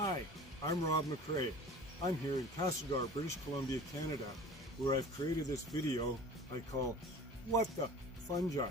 Hi, I'm Rob Macrae. I'm here in Castlegar, British Columbia, Canada, where I've created this video I call What the Fungi.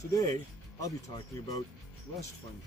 Today, I'll be talking about rust fungi.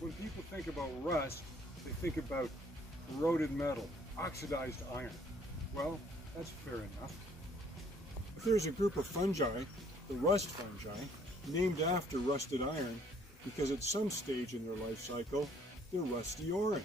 When people think about rust, they think about corroded metal, oxidized iron. Well, that's fair enough. If there's a group of fungi, the rust fungi, named after rusted iron because at some stage in their life cycle, they're rusty orange.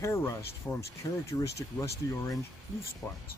Hair rust forms characteristic rusty orange leaf spots.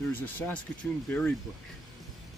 There's a Saskatoon berry bush.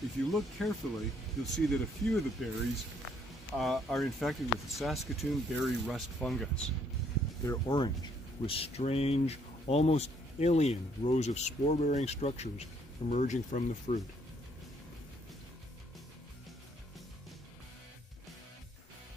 If you look carefully, you'll see that a few of the berries uh, are infected with the Saskatoon berry rust fungus. They're orange with strange, almost alien rows of spore-bearing structures emerging from the fruit.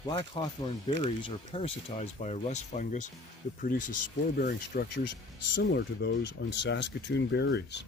Black hawthorn berries are parasitized by a rust fungus that produces spore-bearing structures similar to those on Saskatoon berries.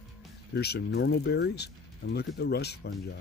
Here's some normal berries, and look at the rust fungi.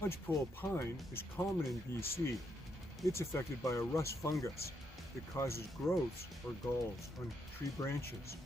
Lodgepole pine is common in BC. It's affected by a rust fungus that causes growths or galls on tree branches.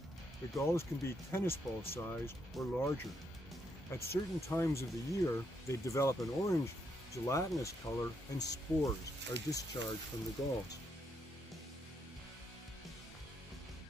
The galls can be tennis ball sized or larger. At certain times of the year, they develop an orange gelatinous color and spores are discharged from the galls.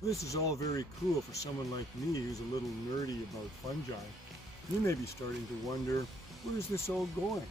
This is all very cool for someone like me who's a little nerdy about fungi. You may be starting to wonder, where's this all going?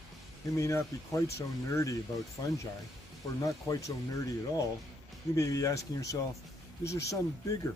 You may not be quite so nerdy about fungi, or not quite so nerdy at all. You may be asking yourself, is there some bigger,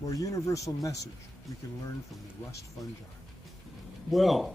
more universal message we can learn from the rust fungi? Well,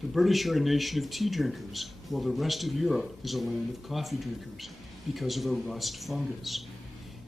the British are a nation of tea drinkers, while the rest of Europe is a land of coffee drinkers because of a rust fungus.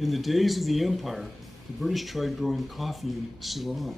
In the days of the Empire, the British tried growing coffee in Ceylon,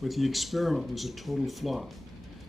but the experiment was a total flop.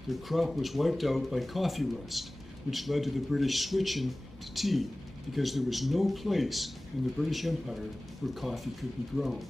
Their crop was wiped out by coffee rust, which led to the British switching to tea because there was no place in the British Empire where coffee could be grown.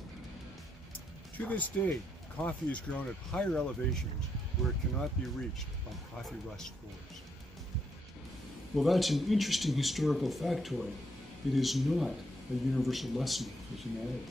To this day, coffee is grown at higher elevations where it cannot be reached by coffee rust spores. Well, that's an interesting historical factoid. It is not a universal lesson for humanity.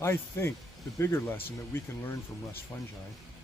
I think the bigger lesson that we can learn from rust fungi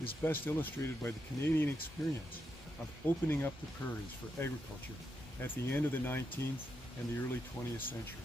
is best illustrated by the Canadian experience of opening up the prairies for agriculture at the end of the 19th and the early 20th century.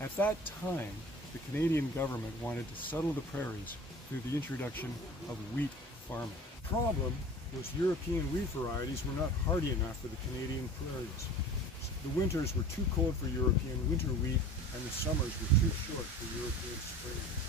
At that time, the Canadian government wanted to settle the prairies through the introduction of wheat farming. The problem was European wheat varieties were not hardy enough for the Canadian prairies. The winters were too cold for European winter wheat and the summers were too short for European springs.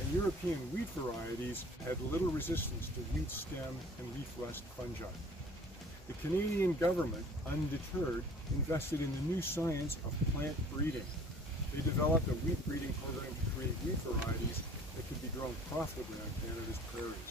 And European wheat varieties had little resistance to wheat stem and leaf rust fungi. The Canadian government, undeterred, invested in the new science of plant breeding. They developed a wheat breeding program to create wheat varieties that could be grown profitably on Canada's prairies.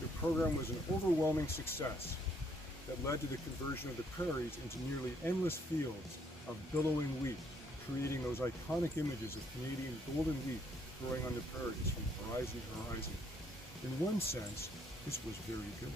The program was an overwhelming success that led to the conversion of the prairies into nearly endless fields of billowing wheat, creating those iconic images of Canadian golden wheat growing on the prairies from horizon to horizon. In one sense, this was very good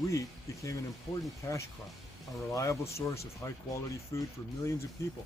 wheat became an important cash crop, a reliable source of high quality food for millions of people,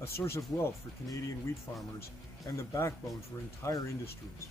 a source of wealth for Canadian wheat farmers, and the backbone for entire industries.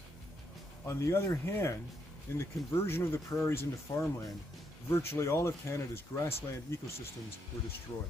On the other hand, in the conversion of the prairies into farmland, virtually all of Canada's grassland ecosystems were destroyed.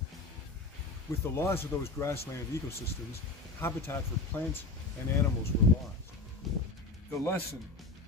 With the loss of those grassland ecosystems, habitat for plants and animals were lost. The lesson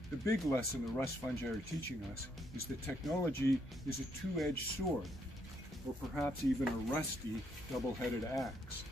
the big lesson the rust fungi are teaching us is that technology is a two-edged sword, or perhaps even a rusty double-headed axe.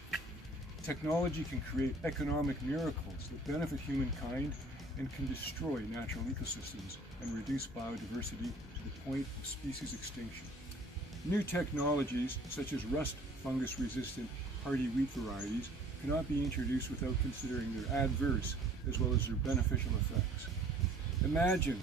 Technology can create economic miracles that benefit humankind and can destroy natural ecosystems and reduce biodiversity to the point of species extinction. New technologies, such as rust fungus resistant hardy wheat varieties, cannot be introduced without considering their adverse as well as their beneficial effects. Imagine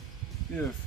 if,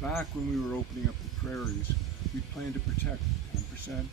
back when we were opening up the prairies, we planned to protect 10%,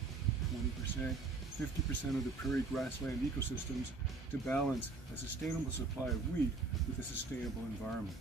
20%, 50% of the prairie grassland ecosystems to balance a sustainable supply of wheat with a sustainable environment.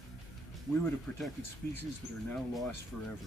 We would have protected species that are now lost forever.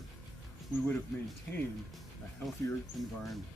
We would have maintained a healthier environment.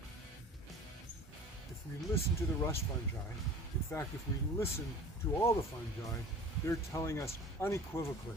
If we listen to the rust fungi, in fact, if we listen to all the fungi, they're telling us unequivocally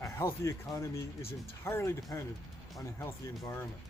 a healthy economy is entirely dependent on a healthy environment.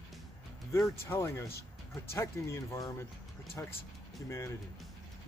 They're telling us protecting the environment protects humanity.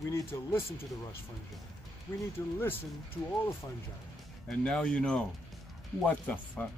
We need to listen to the rust fungi. We need to listen to all the fungi. And now you know what the fungi.